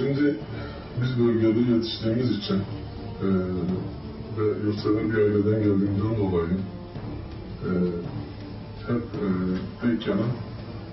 Şimdi biz bölgede yetiştiğimiz için e, ve yurtsever bir aileden geldiğimden dolayı e, hep e, Pekkan'ın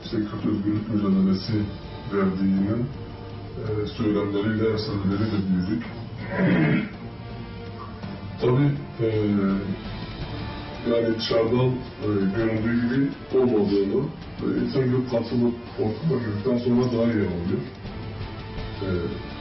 işte Kürt özgürlük mücadelesi verdiğinin e, söylemleriyle, eserleriyle büyüdük. Tabii e, yani dışarıdan e, göründüğü gibi olmadığını ve insan gibi katılıp ortada gördükten sonra daha iyi oluyor. E,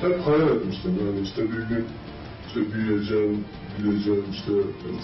hep hayal etmiştim yani işte bir gün işte büyüyeceğim, gideceğim işte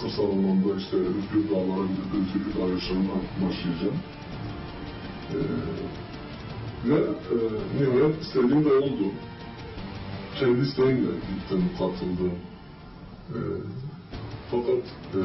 kırsal alanda işte özgür dağlara gidip özgürlük arayışlarına başlayacağım. E, ve e, nihayet istediğim de oldu. Kendi isteğimle gittim, katıldım. E, fakat e,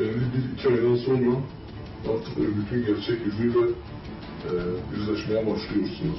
belli bir iki aydan sonra artık örgütün gerçek yüzüyle e, yüzleşmeye başlıyorsunuz.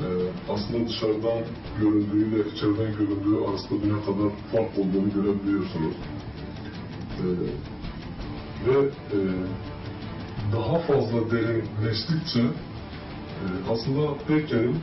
E, aslında dışarıdan göründüğüyle içeriden göründüğü arasında ne kadar fark olduğunu görebiliyorsunuz. E, ve e, daha fazla derinleştikçe e, aslında Pekkan'ın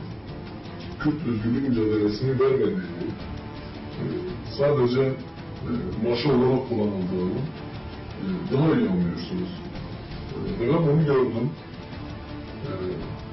Kürt özgürlük mücadelesini vermediğini, e, sadece e, maşa olarak kullanıldığını daha iyi anlıyorsunuz. Ve ben bunu gördüm.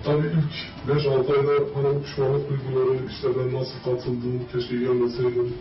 Tabii ilk 5-6 ayda hani pişmanlık duyguları, işte ben nasıl katıldım, keşke gelmeseydim,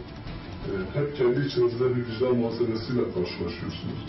e, hep kendi içinizde bir vicdan muhasebesiyle karşılaşıyorsunuz.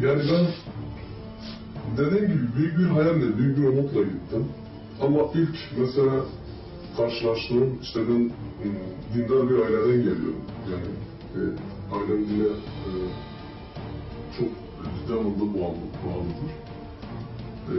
Yani ben dediğim gibi büyük bir hayalle, büyük bir umutla gittim. Ama ilk mesela karşılaştığım, işte ben e, dindar bir aileden geliyorum. Yani e, dine e, çok ciddi anlamda bağlı, bağlıdır. E,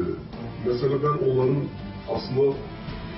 mesela ben onların aslında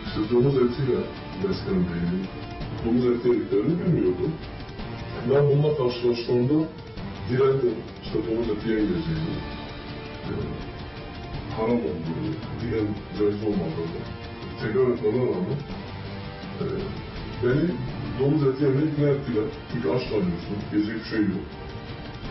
işte domuz etiyle beslendiğini, domuz eti yediklerini bilmiyordum. Ben bununla karşılaştığımda direndim. İşte domuz eti yemeyeceğini, e, haram olduğunu, diyen caiz olmadığını tekrar etmeme rağmen e, beni domuz eti yemeye ikna ettiler. Çünkü aç kalıyorsun, yiyecek bir şey yok.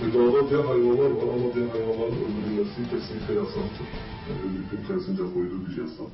Ve dağda diğer hayvanlar var ama diğer hayvanların öldürülmesi kesinlikle yasaktır. Yani örgütün kendisinde koyduğu bir yasak.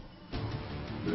E,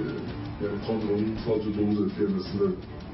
yani kadronun sadece domuz eti yemesine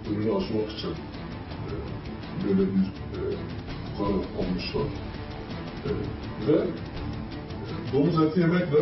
önünü açmak için e, böyle bir e, karar almışlar. E, ve domuz eti yemekle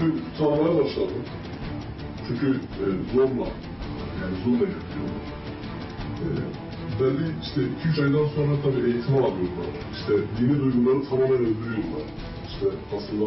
e, tanımaya başladım. Çünkü e, zorla, yani zorla yapıyorlar. E, belli işte 2-3 aydan sonra tabii eğitimi alıyorlar. İşte dini duyguları tamamen öldürüyorlar. İşte aslında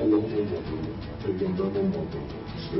Allah'ın olmadığını, peygamberin olmadığını, işte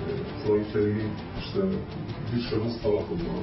e, Kur'an-ı Kerim'in işte bir şahıs tarafından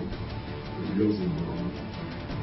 e, yazıldığını,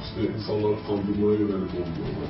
işte insanları kandırmaya yönelik olduğunu,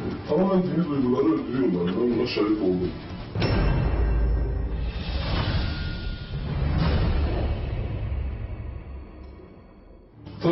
e, tamamen dini duyguları öldürüyorlar. Ben buna şahit oldum.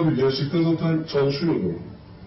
Tabii gençlikte zaten çalışıyordum.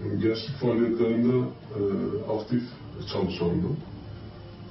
Yani gençlik faaliyetlerinde e, aktif çalışandım.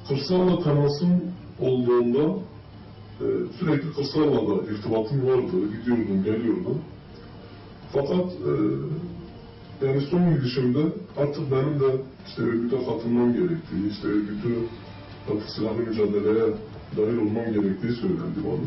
Kırsalla temasım olduğunda e, sürekli kırsalla da irtibatım vardı. Gidiyordum, geliyordum. Fakat e, yani son gidişimde artık benim de işte örgüte katılmam gerektiği, işte örgütü artık silahlı mücadeleye dahil olmam gerektiği söylendi bana.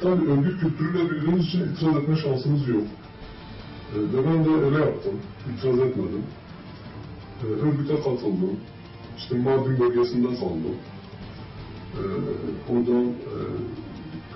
Tabii örgüt kültürüyle bildiğiniz için itiraz etme şansımız yok. Ben de öyle yaptım. İtiraz etmedim. E, örgüte katıldım. İşte Mardin bölgesinde kaldım. E, oradan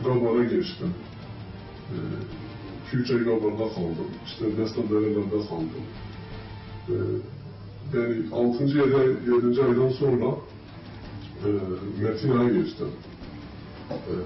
Gabar'a geçtim. E, 2-3 ay Gabar'da kaldım. İşte Destan Dereler'de kaldım. Yani 6. 7. 7. aydan sonra e, Metina'ya geçtim.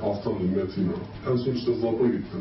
Haftanın Metina. En son işte Zap'a gittim.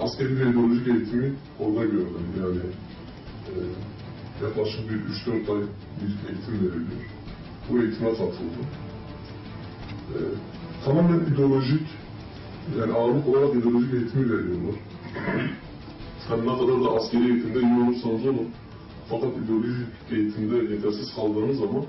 Askeri ve ideolojik eğitimi orada gördüm. Yani e, yaklaşık bir 3-4 ay bir eğitim veriliyor. Bu eğitime katıldım. E, tamamen ideolojik, yani ağırlık olarak ideolojik eğitimi veriyorlar. Hem ne kadar da askeri eğitimde iyi olursanız olun, fakat ideolojik eğitimde yetersiz kaldığınız zaman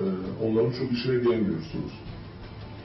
e, onların çok işine gelmiyorsunuz.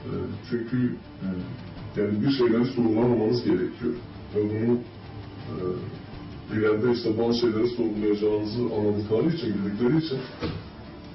E, çünkü e, yani bir şeyleri sorgulamamanız gerekiyor. Ve bunu e, ileride işte bazı şeyleri sorgulayacağınızı anladıkları için, bildikleri için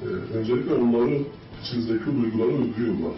e, öncelikle onları içinizdeki duyguları öldürüyorlar.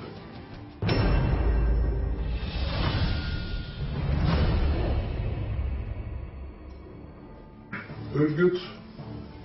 Örgüt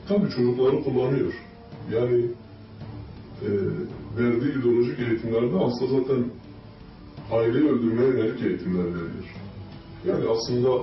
tabii çocukları kullanıyor. Yani e, verdiği ideolojik eğitimlerde aslında zaten aileyi öldürmeye yönelik eğitimler veriyor. Yani aslında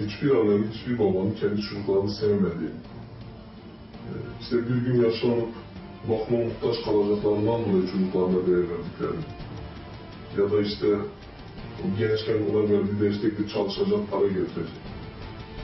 hiçbir annenin, hiçbir babanın kendi çocuklarını sevmediği, e, işte bir gün yaşlanıp bakma muhtaç kalacaklarından dolayı çocuklarına değer verdikleri, ya da işte gençken ona verdiği destekle çalışacak para getirecek.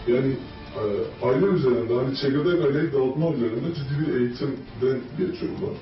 Yani e, aile üzerinde, hani çekirdek aileyi dağıtma üzerinde ciddi bir eğitimden geçiyorlar.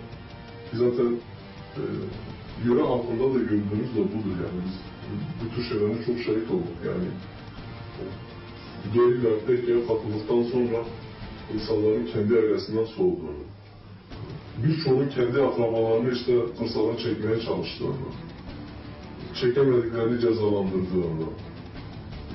Zaten e, yöre halkında da gördüğümüz de budur yani. Biz bu tür şeylerine çok şahit olduk yani. Geriler tekkeye katıldıktan sonra insanların kendi ailesinden soğuduğunu, birçoğunun kendi akrabalarını işte kırsala çekmeye çalıştığını, çekemediklerini cezalandırdığını,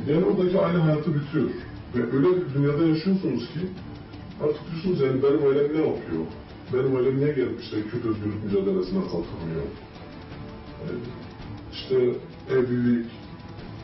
yani oradaki aile hayatı bitiyor. Ve öyle bir dünyada yaşıyorsunuz ki artık diyorsunuz yani benim ailem ne yapıyor? Benim ailem niye gelip işte Kürt özgürlük mücadelesine kalkmıyor? İşte evlilik,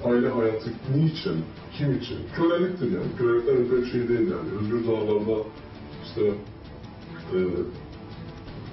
aile hayatı niçin, kim için? Köleliktir yani. Kölelikten öte bir şey değil yani. Özgür dağlarda işte e,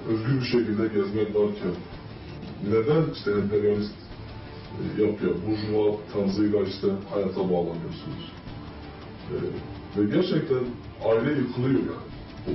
özgür bir şekilde gezmek varken neden işte emperyalist e, yapıya, burjuva tarzıyla işte hayata bağlanıyorsunuz? E, ve gerçekten aile yıkılıyor yani.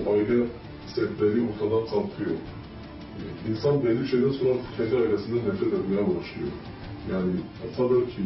Bu aile setleri ortadan kalkıyor. E, İnsan belli şeyden sonra kendi ailesinden nefret etmeye başlıyor. Yani o kadar ki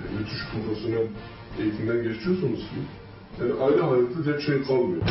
e, müthiş profesyonel eğitimden geçiyorsunuz ki yani aile hayatı diye şey kalmıyor.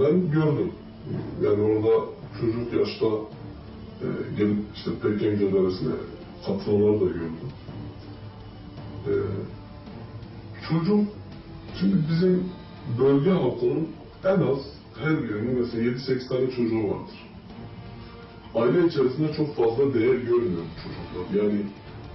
Ben gördüm. Yani orada çocuk yaşta e, gelip işte Pekin mücadelesine katılanları da gördüm. E, çocuk, şimdi bizim bölge halkının en az her birinin mesela 7-8 tane çocuğu vardır. Aile içerisinde çok fazla değer görmüyor çocuklar. Yani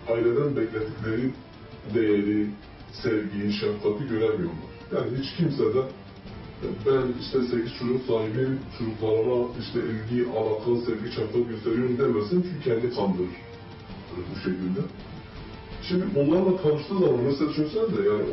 aileden bekledikleri değeri, sevgiyi, şefkati göremiyorlar. Yani hiç kimse de ben işte 8 çocuk sahibiyim, çocuklarıma işte ilgi, alaka, sevgi, şefkat gösteriyorum demesin çünkü kendi kandırır bu şekilde. Şimdi onlarla tanıştığı zaman mesela düşünsene de yani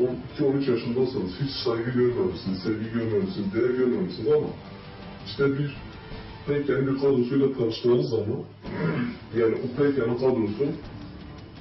12-13 yaşındasınız, hiç saygı görmemişsiniz, sevgi görmemişsiniz, değer görmemişsiniz ama işte bir Peyker'in bir kadrosuyla tanıştığınız zaman yani o Peyker'in kadrosu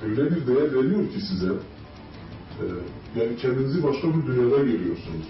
öyle bir değer veriyor ki size e, yani kendinizi başka bir dünyada görüyorsunuz.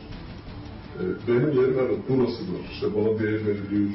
E, benim yerim evet burasıdır. İşte bana değer veriliyor,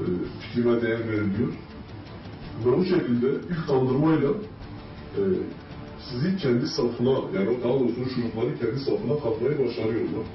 e, fikrime değer veriliyor. Ve bu şekilde ilk kandırmayla e, sizi kendi safına, yani daha doğrusu çocukları kendi safına katmayı başarıyorlar.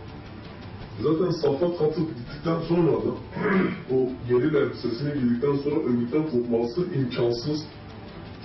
Zaten safa katıp gittikten sonra da o geril elbisesini giydikten sonra örgütten kopması imkansız.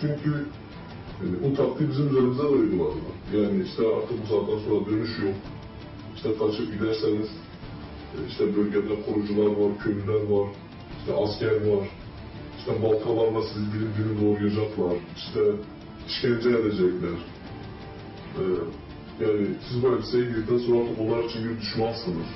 Çünkü e, o taktiği bizim üzerimize de uyguladılar. Yani işte artık bu saatten sonra dönüş yok. İşte kaçıp giderseniz e, işte bölgede korucular var, köylüler var, işte asker var. İşte baltalarla sizi dilim doğrayacaklar. İşte işkence edecekler. Ee, yani siz bu elbiseyi giydikten sonra onlar için bir düşmansınız.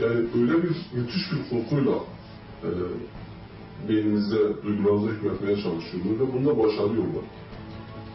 Yani öyle bir müthiş bir korkuyla e, beyninize, duygularınıza hükmetmeye çalışıyorlar ve bunu da başarıyorlar.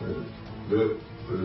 E, ve e,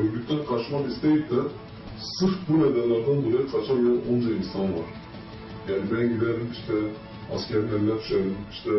örgütten kaçmak isteyip de sırf bu nedenlerden dolayı kaçamayan onca insan var. Yani ben giderim işte askerin eline düşerim, işte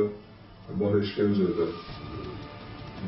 bana işkence eder,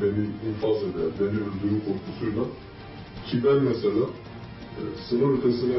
beni infaz eder, beni öldürür korkusuyla ki ben mesela e, sınır ötesine,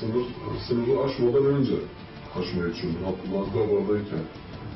sınır, sınırı aşmadan önce kaçmaya çalışıyorum. Abdullah Gabar'dayken,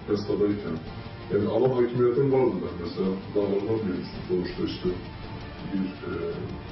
Pesta'dayken. Yani alan hakimiyetim vardı ben mesela. Dağlarına büyümüştüm. Sonuçta işte bir e,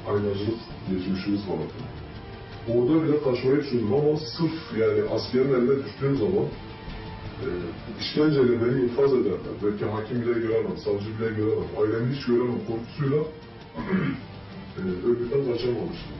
aynacılık geçmişimiz vardı. Orada bile kaçmaya çalışıyordum ama sırf yani askerin eline düştüğüm zaman e, işkenceyle beni infaz ederler. Belki hakim bile göremem, savcı bile göremem, ailemi hiç göremem korkusuyla e, örgütten kaçamamıştım.